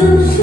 Jesus.